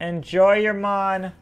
Enjoy your mon.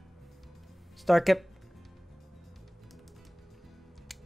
Starkip.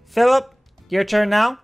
Philip, your turn now.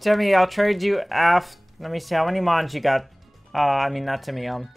Timmy, I'll trade you after. Let me see how many mons you got. Uh, I mean, not Timmy. Um,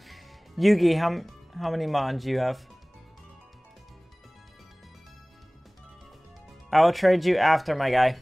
Yugi, how how many mons you have? I will trade you after, my guy.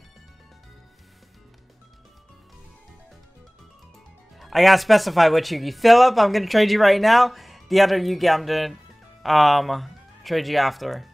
I gotta specify which Yugi. Philip, I'm gonna trade you right now. The other Yugi, I'm gonna um trade you after.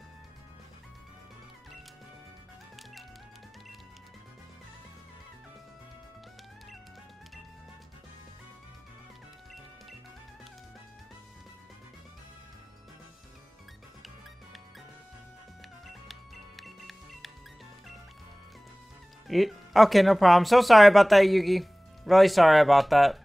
You, okay, no problem. So sorry about that, Yugi. Really sorry about that.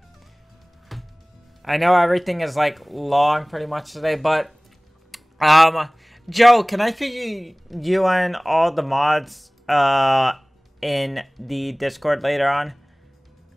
I know everything is like long pretty much today, but um, Joe, can I figure you and all the mods uh in the Discord later on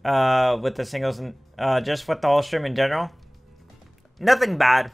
uh with the singles and uh just with the whole stream in general? Nothing bad.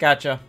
Gotcha.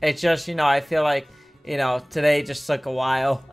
It's just you know I feel like you know, today just took a while.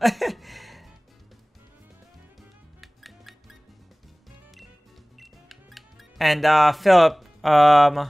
and, uh, Philip, um,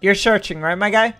you're searching, right, my guy?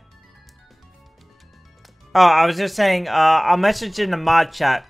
Oh, I was just saying, uh, I'll message in the mod chat.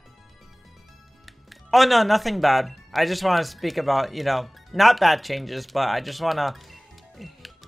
Oh, no, nothing bad. I just want to speak about, you know, not bad changes, but I just want to,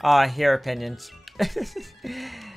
uh, hear opinions.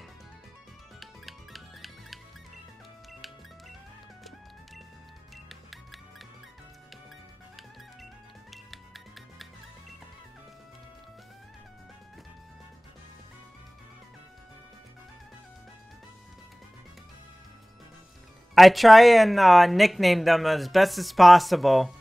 I try and uh, nickname them as best as possible,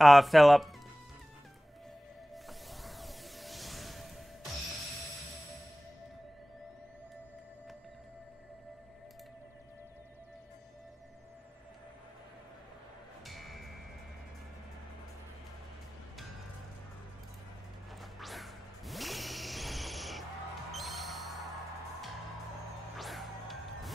uh, Philip.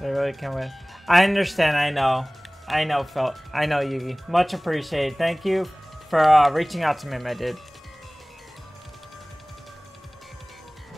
I really can't wait. I understand. I know. I know, Phil. I know, Yugi. Much appreciated. Thank you for uh, reaching out to me, my dude.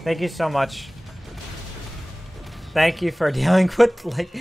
Thank you so much. Thank you for dealing with, like,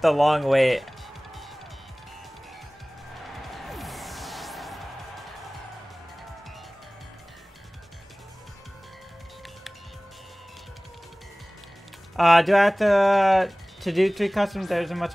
the long wait. Uh, do I have to to do three customs? There isn't much.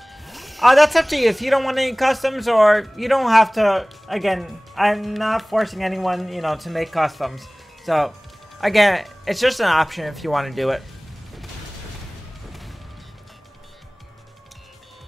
Uh, that's up to you. If you don't want any customs, or you don't have to. Again, I'm not forcing anyone, you know, to make customs. So, again, it's just an option if you want to do it.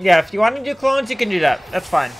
Yeah, if you want to do clones, you can do that. That's fine.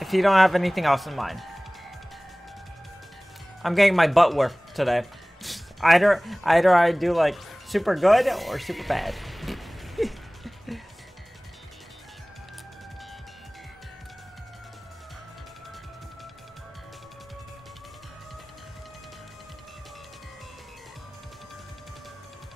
If you don't have anything else in mind. I'm getting my butt worked today. Either, either I do like super good or super bad.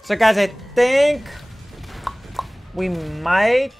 So guys, I think we might,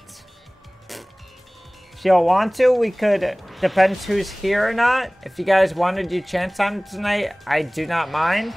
if y'all want to, we could, depends who's here or not. If you guys want to do chance time tonight, I do not mind.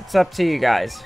It's up to you guys.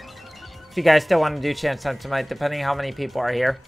If you guys still want to do chance time tonight, depending how many people are here.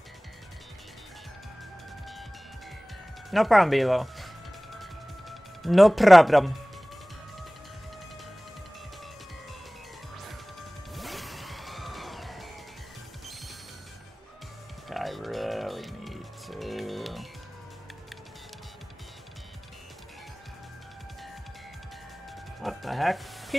No problem, Bilo. No problem.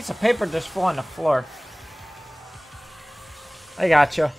Piece of paper just fell on the floor. I got you.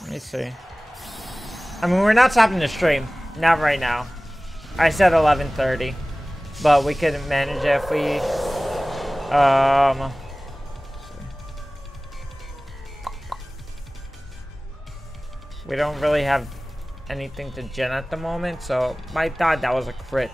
Let me see. I mean, we're not stopping the stream. Not right now. I said 11.30. But we could manage it if we... Um... We don't really have anything to gen at the moment, so I thought that was a crit.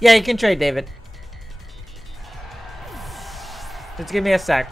Yeah, you can trade, David. Just give me a sec.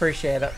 Appreciate it.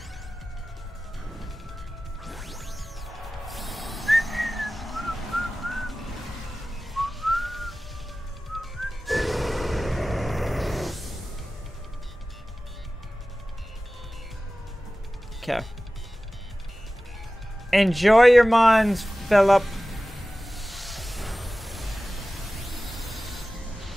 Okay. Enjoy your mons, Philip.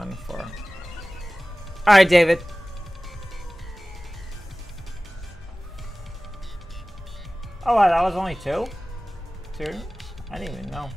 One, four. All right, David. Oh, wow, that was only two? Two? I didn't even know.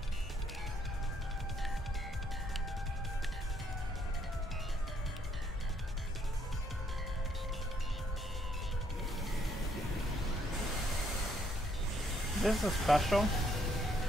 Is this a special?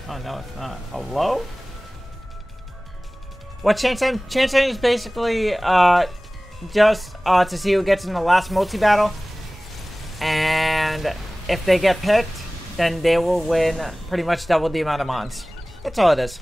Oh, no, it's not. Hello? What chance? Chance is basically uh, just uh, to see who gets in the last multi-battle. And if they get picked, then they will win pretty much double the amount of mons. That's all it is.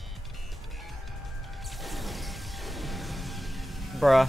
Bruh.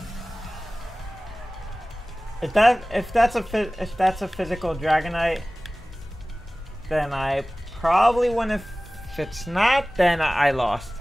If that if that's a if that's a physical Dragonite, then I probably win. If, it's not, then I lost.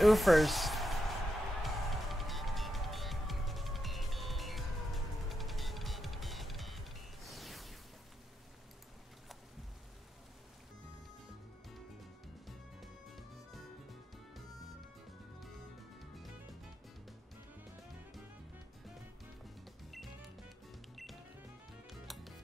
Oofers.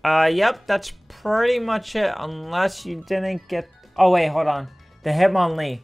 Uh, yep, that's pretty much it, unless you didn't get... Oh, wait, hold on. The Hitmonlee.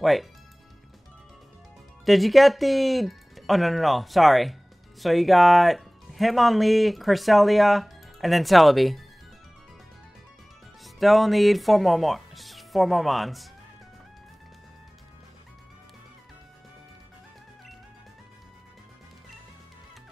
Wait. Did you get the... Oh, no, no, no. Sorry. So you got Hitmonlee, Cresselia, and then Celebi. Still need four more, more four more Mons.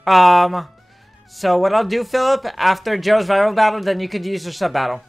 Um, so what I'll do, Philip, after Joe's viral battle, then you could use your sub battle.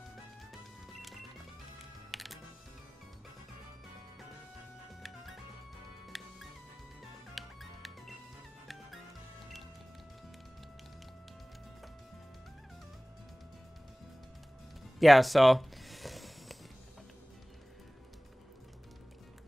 Yeah, so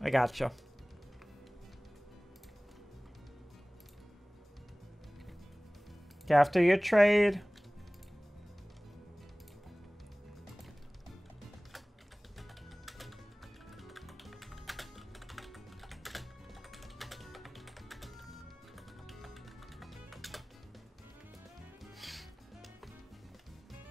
I gotcha. After your trade.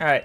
Alright.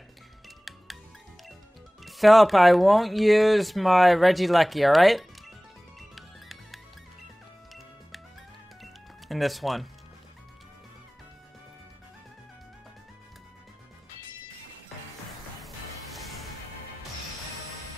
Philip, I won't use my Regieleki, alright? In this one.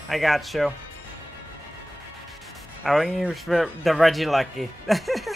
I got you. I won't use the Regieleki.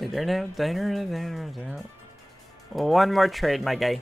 Regieleki. One more trade, my guy.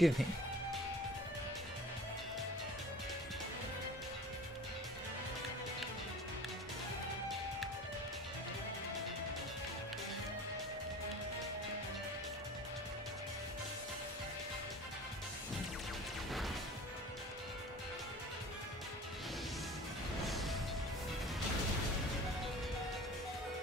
Excuse me.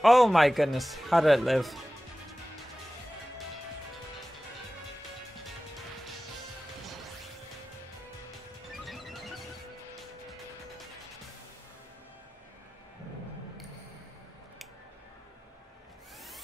Oh my goodness, how did it live?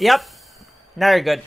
Yep. Now you're good.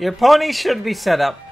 Your pony should be set up.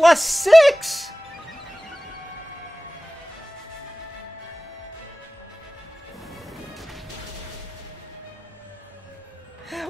Plus six?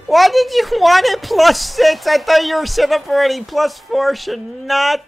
Why did you want it plus six? I thought you were set up already. Plus four should not.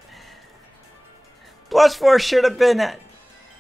Plus four should have been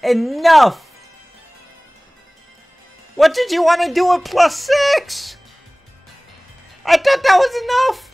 enough. What did you want to do with plus six? I thought that was enough.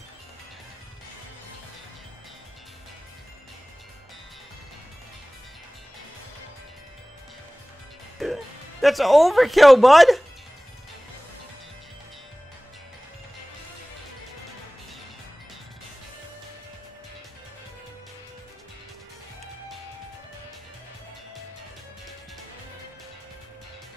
That's overkill, bud.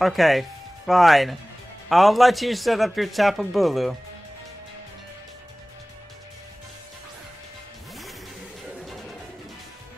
Okay, fine. I'll let you set up your Tapu Bulu.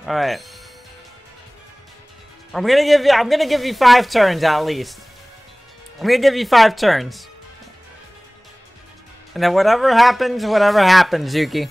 Alright. I'm gonna give you I'm gonna give you five turns at least. I'm gonna give you five turns. And then whatever happens, whatever happens, Yuki.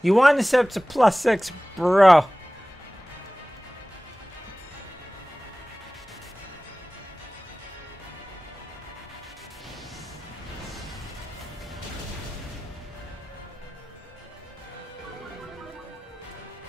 You want to set up to plus six, bro.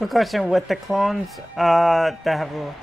Quick question with the clones uh, that have.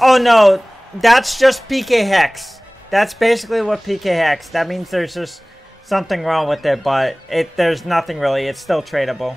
Oh no, that's just PKHeX. That's basically what PKHeX. That means there's just something wrong with it, but it there's nothing really. It's still tradable.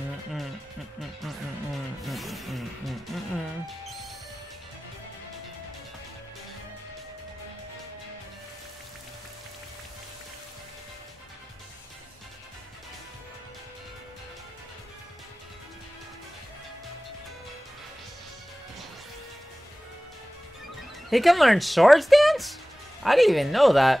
He can learn swords dance? I didn't even know that.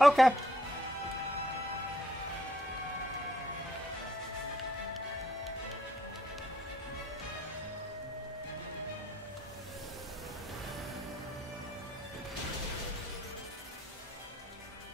Okay.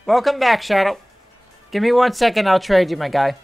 Welcome back, Shadow. Give me one second, I'll trade you, my guy.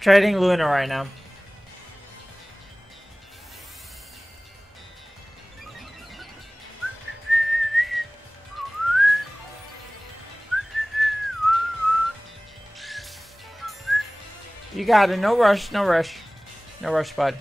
Trading Luna right now. Got it. No rush. No rush. No rush, bud.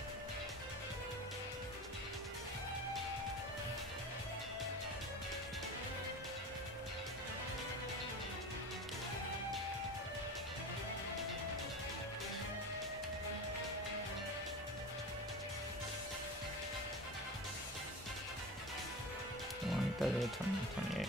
One thirty, twenty, twenty-eight.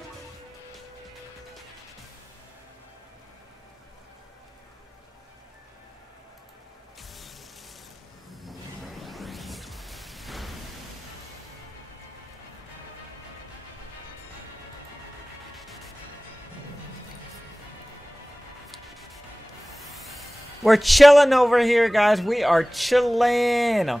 We're chilling over here, guys. We are chilling.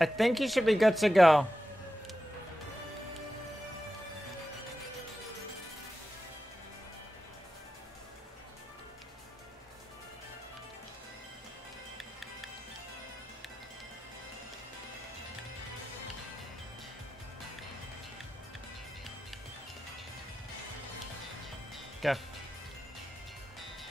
I think you should be good to go. Okay.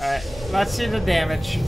Alright, let's see the damage.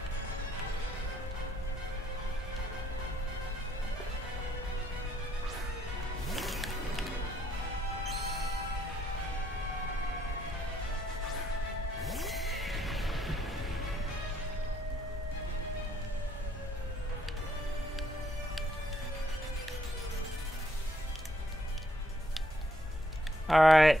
Alright.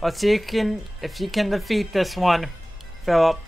Let's see if you can if you can defeat this one, Philip.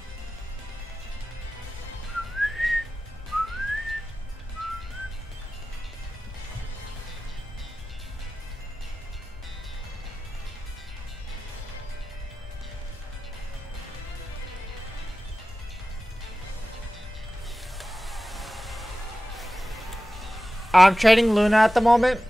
I'm trading Luna at the moment.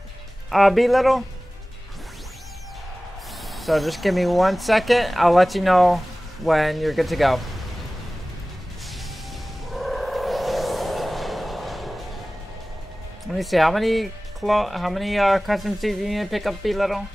Uh, be little. So just give me one second. I'll let you know when you're good to go. Let me see how many how many uh, custom seeds you need to pick up, be little.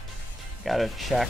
Gotta check.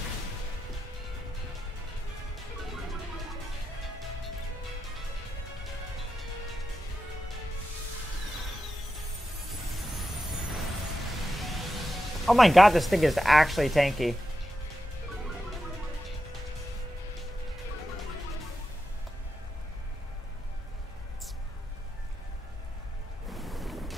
Oh my god, this thing is actually tanky.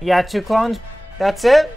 Yeah, two clones. That's it?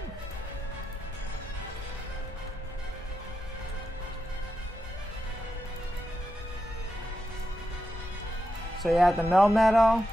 So you had the Melmetal.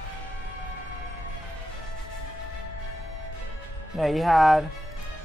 No, you had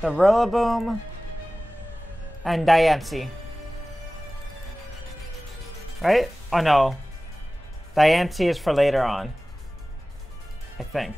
the Rillaboom and Diancie. Right? Oh no. Diancie is for later on. I think.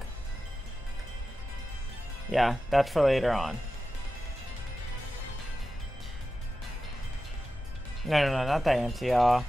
Yeah, that's for later on. No, no, no, not that empty. Uh,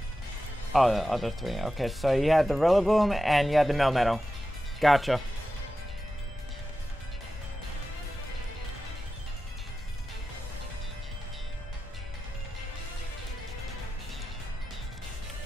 oh, the other three. Okay, so you had the Rillaboom and you had the Melmetal. Gotcha.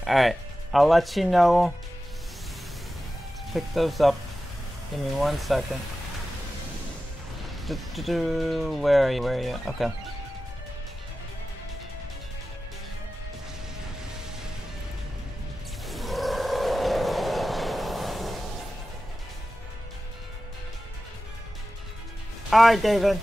Alright, I'll let you know. Pick those up. Give me one second. Do, do, do. Where are you? Where are you? Okay. Alright, David.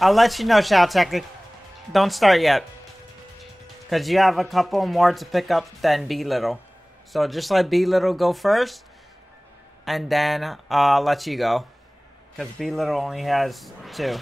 I'll let you know, Shao Tech. Don't start yet. Because you have a couple more to pick up than B Little. So just let B Little go first. And then uh, I'll let you go. Because B Little only has two.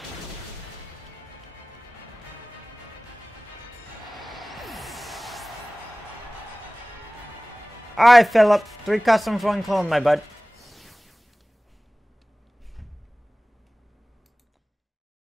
Alright, Philip. Three customs, one clone, my bud.